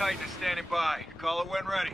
Titan is standing by. Call it when ready.